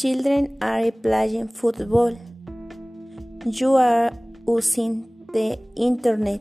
Children are playing football. You are using the internet.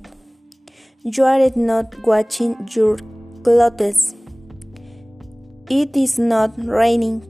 You are not watching your clothes. It is not raining.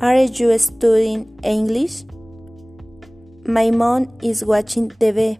Are you studying English? My mom is watching TV.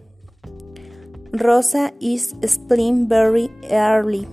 Rosa is sleeping very early.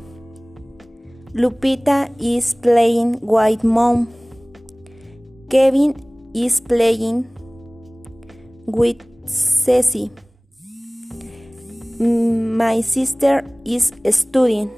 Lupita is playing with mom. Kevin is playing with Ceci. My sister is studying.